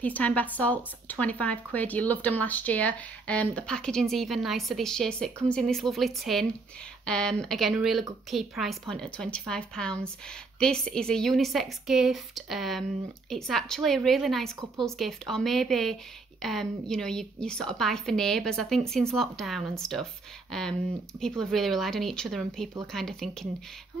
Peacetime bath salts, 25 quid. You loved them last year. Um, the packaging's even nicer this year, so it comes in this lovely tin. Um, again, a really good key price point at £25. This is a unisex gift. Um, it's actually a really nice couples gift, or maybe um, you know, you, you sort of buy for neighbours. I think since lockdown and stuff, um, people have really relied on each other and people are kind of thinking, oh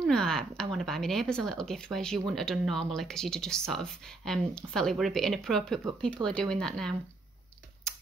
no, I, I want to buy my neighbours a little gift, whereas you wouldn't have done normally because you'd have just sort of um, felt it were a bit inappropriate, but people are doing that now.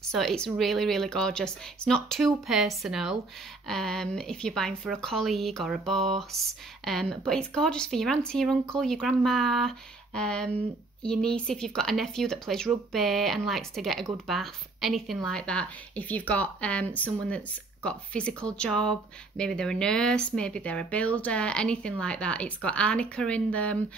So it's really, really gorgeous. It's not too personal um, if you're buying for a colleague or a boss, um, but it's gorgeous for your auntie, your uncle, your grandma, um, your niece, if you've got a nephew that plays rugby and likes to get a good bath, anything like that. If you've got um, someone that's got physical job, maybe they're a nurse, maybe they're a builder, anything like that. It's got arnica in them,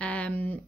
um,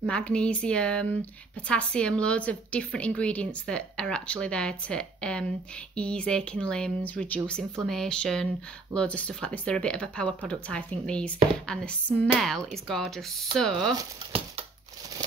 magnesium, potassium, loads of different ingredients that are actually there to um, ease aching limbs, reduce inflammation, loads of stuff like this. They're a bit of a power product, I think, these. And the smell is gorgeous. So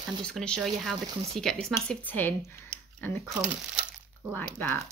I'm just going to show you how they come. So you get this massive tin and they come like that.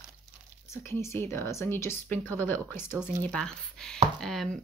So can you see those? And you just sprinkle the little crystals in your bath. Um,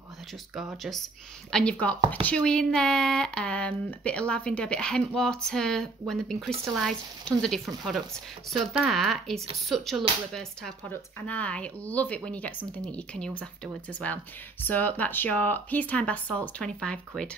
oh, they're just gorgeous. And you've got patchouli in there, um, a bit of lavender, a bit of hemp water when they've been crystallised, tons of different products. So that is such a lovely versatile product and I love it when you get something that you can use afterwards as well. So that's your Peacetime Bath Salts, 25 quid.